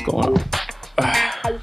What's going on?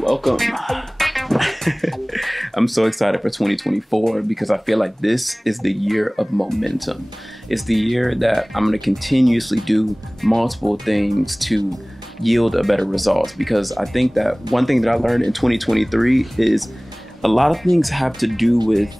Welcome. I'm so excited for 2024 because I feel like this is the year of momentum. It's the year that I'm going to continuously do multiple things to yield a better result because I think that one thing that I learned in 2023 is a lot of things have to do with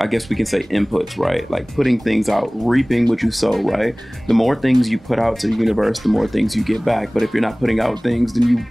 I guess we can say inputs, right? Like putting things out, reaping what you sow, right? The more things you put out to the universe, the more things you get back. But if you're not putting out things, then you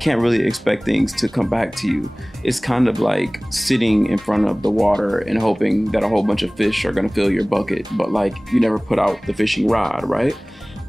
can't really expect things to come back to you. It's kind of like sitting in front of the water and hoping that a whole bunch of fish are gonna fill your bucket, but like you never put out the fishing rod, right?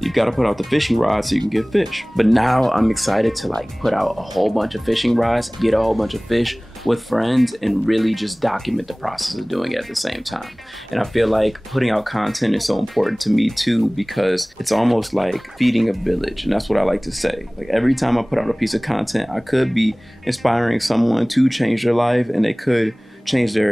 You've got to put out the fishing rod so you can get fish. But now I'm excited to like put out a whole bunch of fishing rods, get a whole bunch of fish, with friends and really just document the process of doing it at the same time. And I feel like putting out content is so important to me too because it's almost like feeding a village. And that's what I like to say. Like every time I put out a piece of content, I could be inspiring someone to change their life and they could change their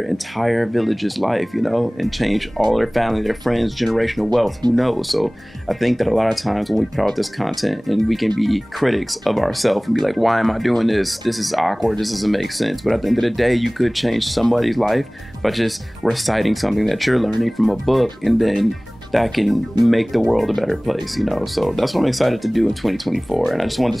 entire village's life, you know, and change all their family, their friends, generational wealth. Who knows? So I think that a lot of times when we put out this content and we can be critics of ourselves and be like, why am I doing this? This is awkward. This doesn't make sense. But at the end of the day, you could change somebody's life by just reciting something that you're learning from a book and then that can make the world a better place, you know. So that's what I'm excited to do in 2024. And I just wanted to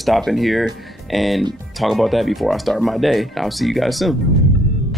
stop in here and talk about that before I start my day. I'll see you guys soon.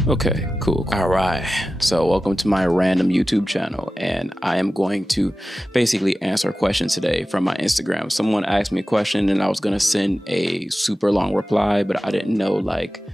Okay, cool. All right. So, welcome to my random YouTube channel. And I am going to basically answer a question today from my Instagram. Someone asked me a question, and I was going to send a super long reply, but I didn't know like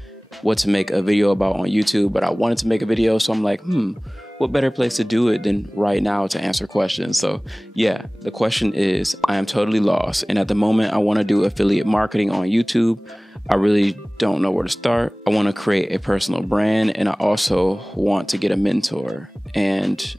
what to make a video about on YouTube. But I wanted to make a video. So, I'm like, hmm, what better place to do it than right now to answer questions? So, yeah, the question is I am totally lost. And at the moment, I want to do affiliate marketing on YouTube. I really don't know where to start. I want to create a personal brand and I also want to get a mentor. And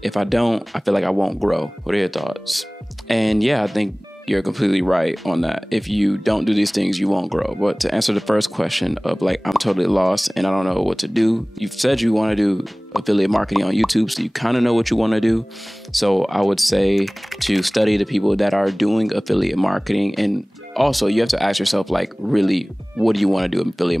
if I don't, I feel like I won't grow. What are your thoughts? And yeah, I think you're completely right on that. If you don't do these things, you won't grow. But to answer the first question of like, I'm totally lost and I don't know what to do, you've said you want to do affiliate marketing on YouTube, so you kind of know what you want to do. So I would say to study the people that are doing affiliate marketing and also you have to ask yourself like really what do you want to do affiliate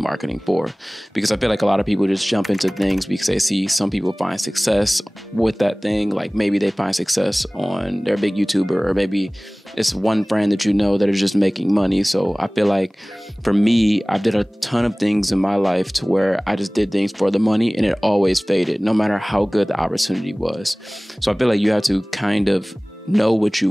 marketing for? Because i feel like a lot of people just jump into things because they see some people find success with that thing. Like maybe they find success on their big youtuber or maybe it's one friend that you know that is just making money. So i feel like for me i've did a ton of things in my life to where i just did things for the money and it always faded no matter how good the opportunity was. So i feel like you have to kind of know what you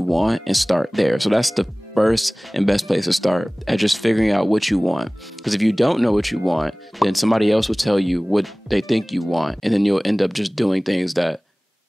want and start there. So that's the first and best place to start at just figuring out what you want. Because if you don't know what you want, then somebody else will tell you what they think you want, and then you'll end up just doing things that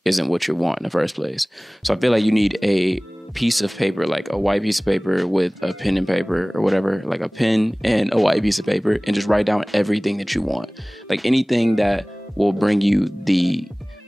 isn't what you want in the first place. So I feel like you need a piece of paper, like a white piece of paper with a pen and paper or whatever, like a pen and a white piece of paper, and just write down everything that you want. Like anything that will bring you the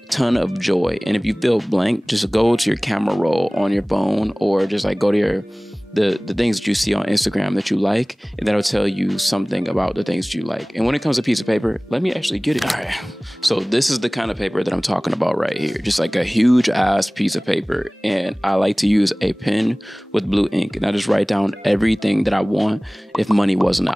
ton of joy. And if you feel blank, just go to your camera roll on your phone or just like go to your the the things that you see on Instagram that you like, and that'll tell you something about the things you like. And when it comes to piece of paper, let me actually get it. All right. So this is the kind of paper that I'm talking about right here. Just like a huge ass piece of paper. And I like to use a pen with blue ink. And I just write down everything that I want if money wasn't an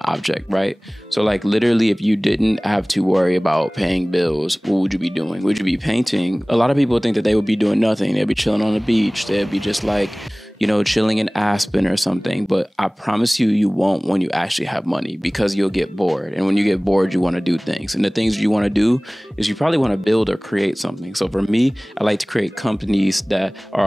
object, right? So like literally if you didn't have to worry about paying bills, what would you be doing? Would you be painting? A lot of people think that they would be doing nothing. They'd be chilling on the beach. They'd be just like you know, chilling in Aspen or something. But I promise you, you won't when you actually have money because you'll get bored. And when you get bored, you want to do things. And the things you want to do is you probably want to build or create something. So for me, I like to create companies that are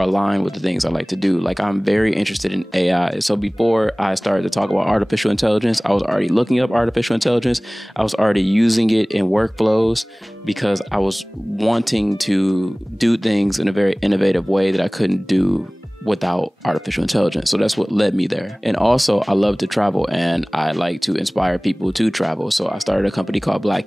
aligned with the things I like to do. Like I'm very interested in AI. So before I started to talk about artificial intelligence, I was already looking up artificial intelligence. I was already using it in workflows because I was wanting to do things in a very innovative way that I couldn't do without artificial intelligence. So that's what led me there. And also, I love to travel and I like to inspire people to travel. So I started a company called Black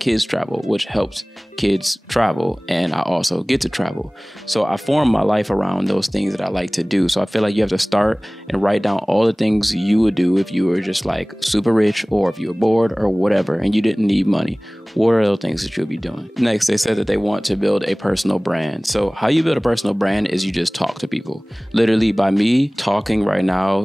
Kids Travel, which helps kids travel and I also get to travel. So I form my life around those things that I like to do. So I feel like you have to start and write down all the things you would do if you were just like super rich or if you were bored or whatever and you didn't need money. What are the things that you'll be doing? Next, they said that they want to build a personal brand. So how you build a personal brand is you just talk to people. Literally by me talking right now,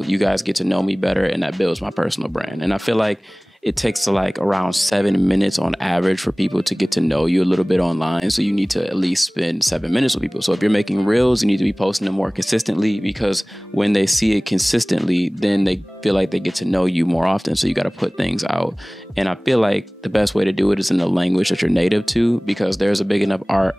you guys get to know me better and that builds my personal brand. And I feel like it takes like around seven minutes on average for people to get to know you a little bit online. So you need to at least spend seven minutes with people. So if you're making reels, you need to be posting them more consistently because when they see it consistently, then they feel like they get to know you more often. So you got to put things out. And I feel like the best way to do it is in the language that you're native to because there's a big enough art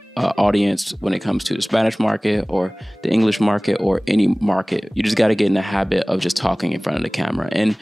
uh, audience when it comes to the Spanish market or the English market or any market. You just got to get in the habit of just talking in front of the camera. And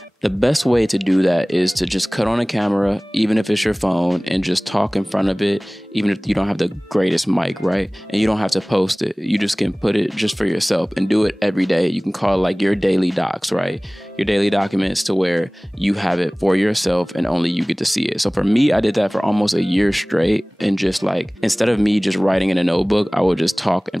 the best way to do that is to just cut on a camera, even if it's your phone, and just talk in front of it, even if you don't have the greatest mic, right? And you don't have to post it. You just can put it just for yourself and do it every day. You can call it like your daily docs, right? Your daily documents to where you have it for yourself and only you get to see it. So for me, I did that for almost a year straight. And just like, instead of me just writing in a notebook, I would just talk in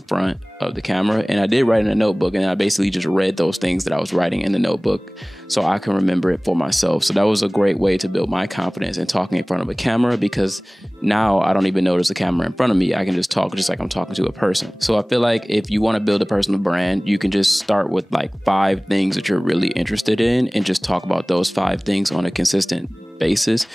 front of the camera. And I did write in a notebook and I basically just read those things that I was writing in the notebook so I can remember it for myself. So that was a great way to build my confidence in talking in front of a camera because now I don't even notice the camera in front of me. I can just talk just like I'm talking to a person. So I feel like if you want to build a personal brand, you can just start with like five things that you're really interested in and just talk about those five things on a consistent basis,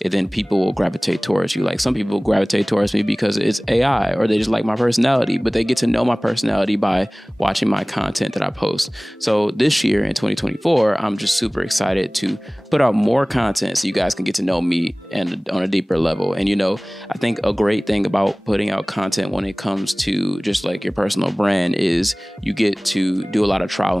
and then people will gravitate towards you. Like some people gravitate towards me because it's AI or they just like my personality, but they get to know my personality by watching my content that I post. So this year in 2024, I'm just super excited to put out more content so you guys can get to know me and on a deeper level. And you know, I think a great thing about putting out content when it comes to just like your personal brand is you get to do a lot of trial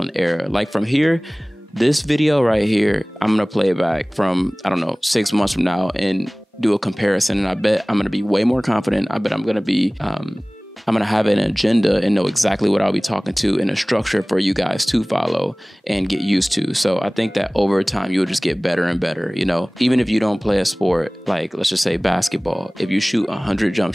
and error. Like from here, this video right here, I'm gonna play it back from, I don't know, six months from now and do a comparison. And I bet I'm gonna be way more confident. I bet I'm gonna be, um, I'm gonna have an agenda and know exactly what I'll be talking to and a structure for you guys to follow and get used to. So I think that over time you'll just get better and better. You know, even if you don't play a sport like let's just say basketball, if you shoot 100 jump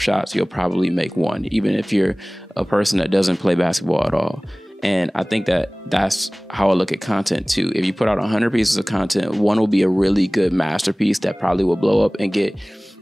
shots, you'll probably make one. Even if you're a person that doesn't play basketball at all. And I think that that's how I look at content too. If you put out 100 pieces of content, one will be a really good masterpiece that probably will blow up and get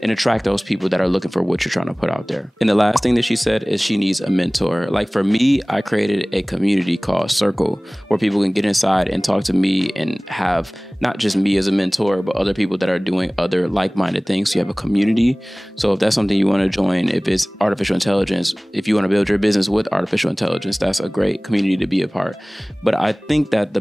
and attract those people that are looking for what you're trying to put out there. And the last thing that she said is she needs a mentor. Like for me, I created a community called Circle where people can get inside and talk to me and have not just me as a mentor, but other people that are doing other like minded things. So you have a community. So if that's something you want to join, if it's artificial intelligence, if you want to build your business with artificial intelligence, that's a great community to be a part. But I think that the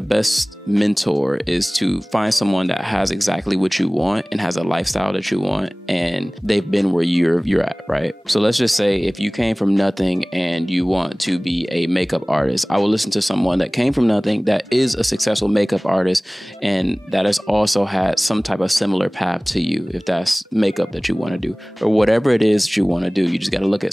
best mentor is to find someone that has exactly what you want and has a lifestyle that you want. And and they've been where you're you're at, right? So let's just say if you came from nothing and you want to be a makeup artist, I will listen to someone that came from nothing that is a successful makeup artist and that has also had some type of similar path to you if that's makeup that you want to do or whatever it is that you want to do. You just got to look at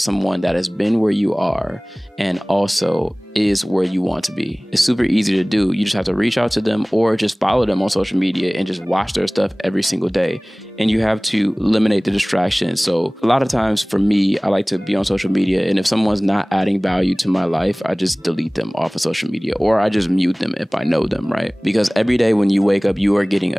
someone that has been where you are and also is where you want to be. It's super easy to do. You just have to reach out to them or just follow them on social media and just watch their stuff every single day. And you have to eliminate the distractions. So, a lot of times for me, I like to be on social media. And if someone's not adding value to my life, I just delete them off of social media or I just mute them if I know them, right? Because every day when you wake up, you are getting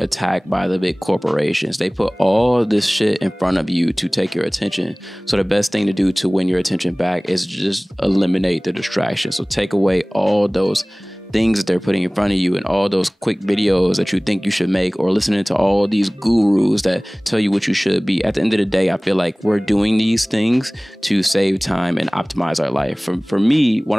attacked by the big corporations. They put all this shit in front of you to take your attention. So, the best thing to do to win your attention back is just eliminate the distractions. So, take away all those things that they're putting in front of you and all those quick videos that you think you should make or listening to all these gurus that tell you what you should be. At the end of the day, I feel like we're doing these things to save time and optimize our life. For, for me, one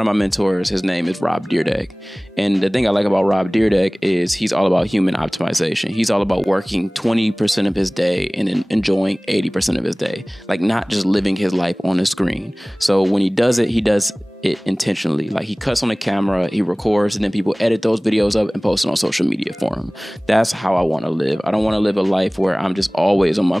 of my mentors, his name is Rob Dyrdek. And the thing I like about Rob Dyrdek is he's all about human optimization. He's all about working 20% of his day and enjoying 80% of his day, like not just living his life on a screen. So when he does it, he does it intentionally. Like he cuts on the camera, he records, and then people edit those videos up and post it on social media for him. That's how I want to live. I don't want to live a life where I'm just always on my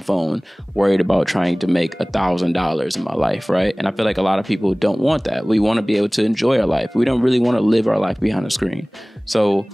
phone, worried about trying to make a thousand dollars in my life, right? And I feel like a lot of people don't want that. We want to be able to enjoy our life. We don't really want to live our life behind a screen. So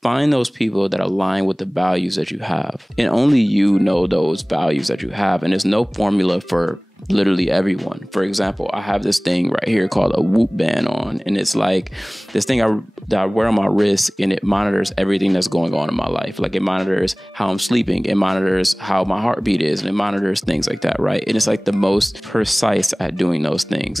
find those people that align with the values that you have. And only you know those values that you have. And there's no formula for literally everyone. For example, I have this thing right here called a Whoop band on, and it's like this thing I, that I wear on my wrist, and it monitors everything that's going on in my life. Like it monitors how I'm sleeping, it monitors how my heartbeat is, and it monitors things like that, right? And it's like the most precise at doing those things.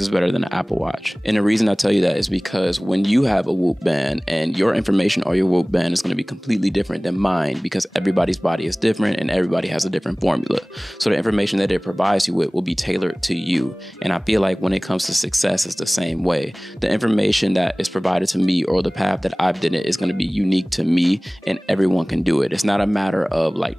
It's better than an Apple Watch. And the reason I tell you that is because when you have a Whoop band and your information or your Whoop band is going to be completely different than mine because everybody's body is different and everybody has a different formula. So the information that it provides you with will be to you. And I feel like when it comes to success, it's the same way. The information that is provided to me or the path that I've done it is going to be unique to me and everyone can do it. It's not a matter of like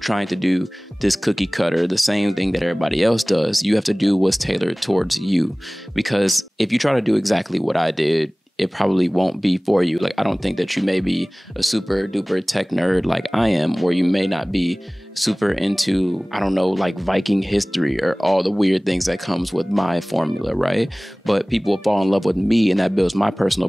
trying to do this cookie cutter, the same thing that everybody else does. You have to do what's tailored towards you. Because if you try to do exactly what I did, it probably won't be for you. Like, I don't think that you may be a super duper tech nerd like I am, or you may not be super into, I don't know, like Viking history or all the weird things that comes with my formula, right? But people will fall in love with me and that builds my personal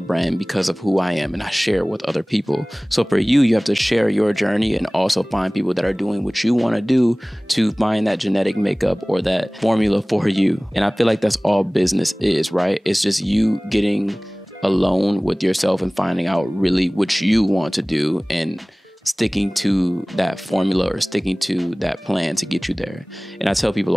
brand because of who I am and I share it with other people. So for you, you have to share your journey and also find people that are doing what you want to do to find that genetic makeup or that formula for you. And I feel like that's all business is, right? It's just you getting alone with yourself and finding out really what you want to do and sticking to that formula or sticking to that plan to get you there. And I tell people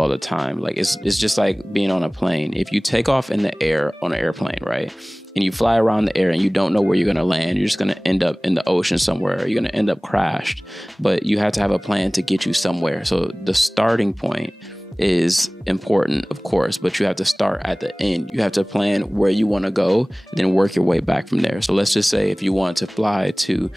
all the time, like it's it's just like being on a plane. If you take off in the air on an airplane, right? And you fly around the air and you don't know where you're gonna land, you're just gonna end up in the ocean somewhere, you're gonna end up crashed. But you have to have a plan to get you somewhere. So the starting point is important, of course, but you have to start at the end. You have to plan where you want to go and then work your way back from there. So let's just say if you want to fly to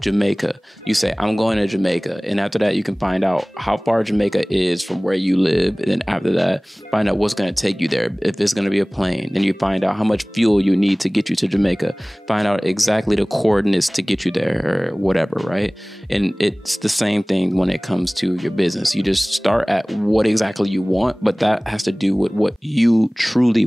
Jamaica, you say, I'm going to Jamaica. And after that, you can find out how far Jamaica is from where you live. And then after that, find out what's going to take you there. If it's going to be a plane, then you find out how much fuel you need to get you to Jamaica. Find out exactly the coordinates to get you there or whatever, right? And it's the same thing when it comes to your business. You just start at what exactly you want, but that has to do with what you truly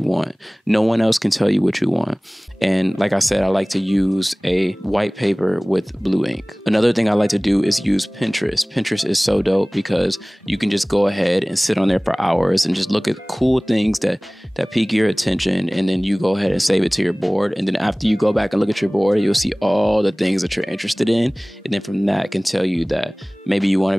want. No one else can tell you what you want. And like I said, I like to use a white paper with blue ink. Another thing I like to do is use Pinterest. Pinterest is so dope because you can just go ahead and sit on there for hours and just look at cool things that that pique your attention and then you go ahead and save it to your board and then after you go back and look at your board, you'll see all the things that you're interested in and then from that can tell you that maybe you want to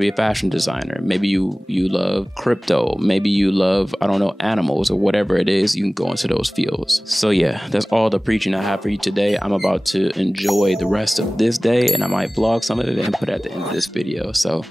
be a fashion designer, maybe you you love crypto, maybe you love I don't know animals or whatever it is, you can go into those fields. So yeah, that's all the preaching I have for you today. I'm about to enjoy the rest of this day and I might vlog some of it and put it at the end of this video. So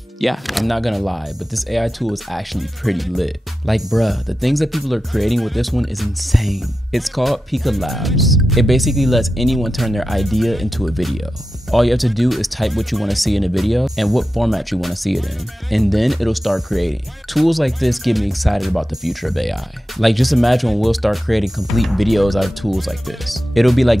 yeah, I'm not gonna lie, but this AI tool is actually pretty lit. Like, bruh, the things that people are creating with this one is insane. It's called Pika Labs. It basically lets anyone turn their idea into a video. All you have to do is type what you wanna see in a video and what format you wanna see it in, and then it'll start creating. Tools like this get me excited about the future of AI. Like, just imagine when we'll start creating complete videos out of tools like this. It'll be like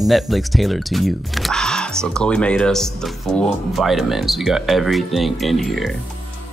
Netflix tailored to you. Ah, so Chloe made us the full vitamins. We got everything in here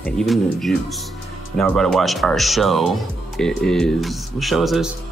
and even the juice. Now we're about to watch our show. It is, what show is this?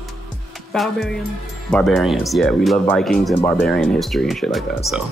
Barbarian. Barbarians, yeah. We love Vikings and barbarian history and shit like that. So,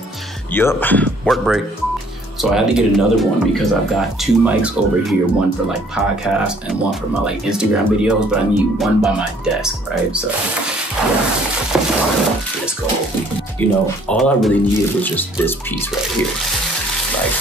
yup, work break. So I had to get another one because I've got two mics over here, one for like podcast and one for my like Instagram videos, but I need one by my desk, right? So yeah. let's go. You know, all I really needed was just this piece right here. Like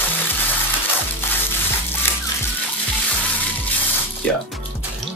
yeah,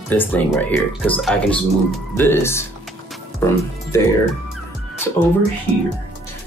this thing right here, because I can just move this from there to over here,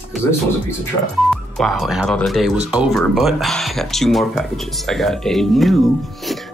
because this one's a piece of trash. Wow, and I thought the day was over, but I got two more packages. I got a new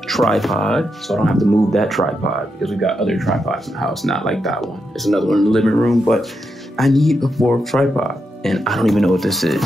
tripod, so I don't have to move that tripod because we've got other tripods in the house, not like that one. It's another one in the living room, but I need a fourth tripod, and I don't even know what this is.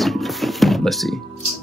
Let's see.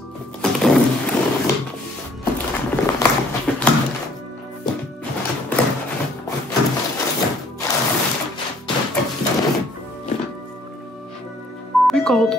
Gold.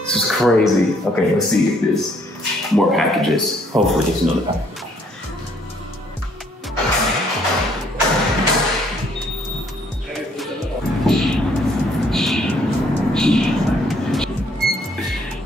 This is crazy. Okay, let's see if there's more packages. Hopefully there's another package.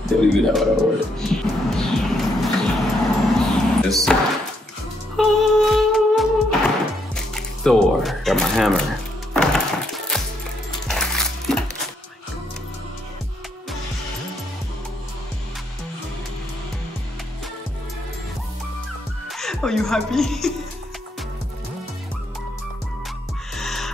Don't even know what I ordered. This ah. Thor. Got my hammer. You happy?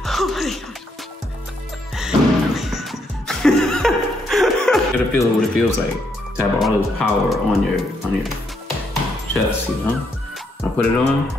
oh my god. Gotta feel what it feels like to have all this power on your on your chest, you know? I put it on.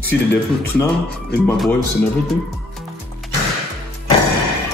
See the difference now in my voice and everything?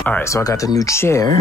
All right, so I got the new chair.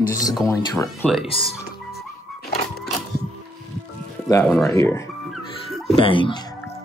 This is going to replace that one right here. Bang.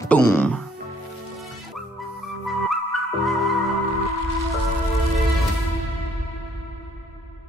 Boom.